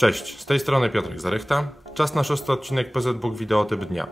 Cześć, z tej strony Piotrek Zarychta. Czas na szósty odcinek PZ Book Wideotyp Dnia.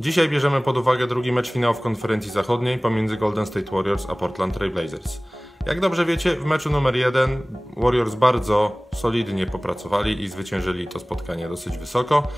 Dzisiaj bierzemy pod uwagę drugi mecz finału w konferencji zachodniej pomiędzy Golden State Warriors a Portland Trail Blazers. Jak dobrze wiecie, w meczu numer jeden Warriors bardzo solidnie popracowali i zwyciężyli to spotkanie dosyć wysoko.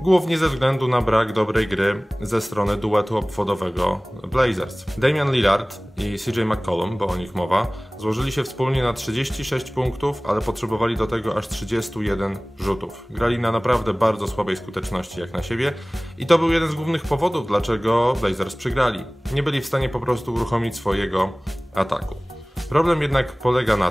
Głównie ze względu na brak dobrej gry ze strony duetu obwodowego Blazers. Damian Lillard i CJ McCollum, bo o nich mowa, złożyli się wspólnie na 36 punktów, ale potrzebowali do tego aż 31 rzutów. Grali na naprawdę bardzo słabej skuteczności jak na siebie i to był jeden z głównych powodów, dlaczego Blazers przegrali. Nie byli w stanie po prostu uruchomić swojego ataku. Problem jednak polega na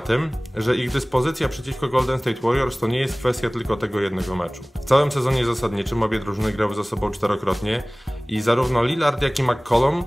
tym, że ich dyspozycja przeciwko Golden State Warriors to nie jest kwestia tylko tego jednego meczu. W całym sezonie zasadniczym obie drużyny grały ze sobą czterokrotnie i zarówno Lillard jak i McCollum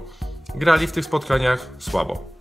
grali w tych spotkaniach słabo.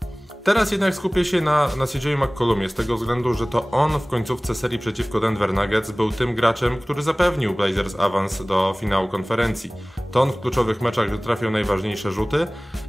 Teraz jednak skupię się na, na CJ McCollumie z tego względu, że to on w końcówce serii przeciwko Denver Nuggets był tym graczem, który zapewnił Blazers awans do finału konferencji. To on w kluczowych meczach trafiał najważniejsze rzuty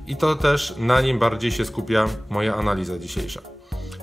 i to też na nim bardziej się skupia moja analiza dzisiejsza.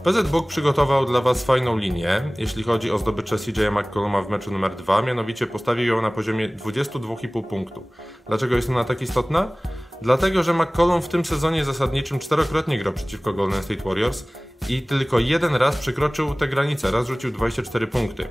PZ Book przygotował dla Was fajną linię, jeśli chodzi o zdobycze CJ McColluma w meczu numer 2, mianowicie postawił ją na poziomie 22,5 punktu. Dlaczego jest ona tak istotna? Dlatego, że McCollum w tym sezonie zasadniczym czterokrotnie grał przeciwko Golden State Warriors i tylko jeden raz przekroczył tę granicę, raz rzucił 24 punkty.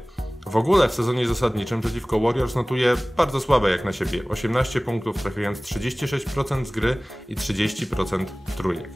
W ogóle w sezonie zasadniczym przeciwko Warriors notuje bardzo słabe jak na siebie, 18 punktów trafiając 36% z gry i 30% trójek.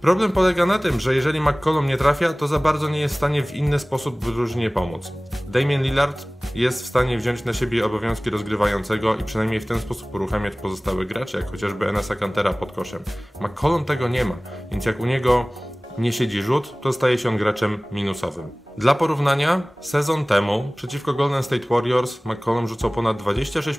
Problem polega na tym, że jeżeli McCollum nie trafia, to za bardzo nie jest w stanie w inny sposób w drużynie pomóc. Damian Lillard jest w stanie wziąć na siebie obowiązki rozgrywającego i przynajmniej w ten sposób uruchamiać pozostałych graczy, jak chociażby Enesa Cantera pod koszem. McCollum tego nie ma, więc jak u niego nie siedzi rzut, to staje się on graczem minusowym. Dla porównania, sezon temu przeciwko Golden State Warriors McCollum rzucał ponad 26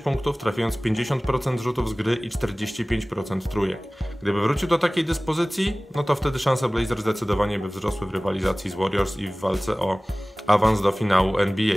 punktów, trafiając 50% rzutów z gry i 45% trójek. Gdyby wrócił do takiej dyspozycji, no to wtedy szanse Blazers zdecydowanie by wzrosły w rywalizacji z Warriors i w walce o awans do finału NBA.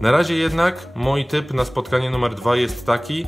Na razie jednak mój typ na spotkanie numer 2 jest taki,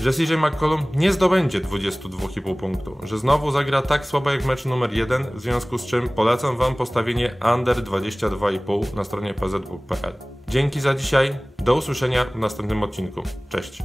że CJ McCollum nie zdobędzie 22,5 punktu, że znowu zagra tak słabo jak mecz numer 1, w związku z czym polecam Wam postawienie under 22,5 na stronie pzw.pl. Dzięki za dzisiaj, do usłyszenia w następnym odcinku. Cześć!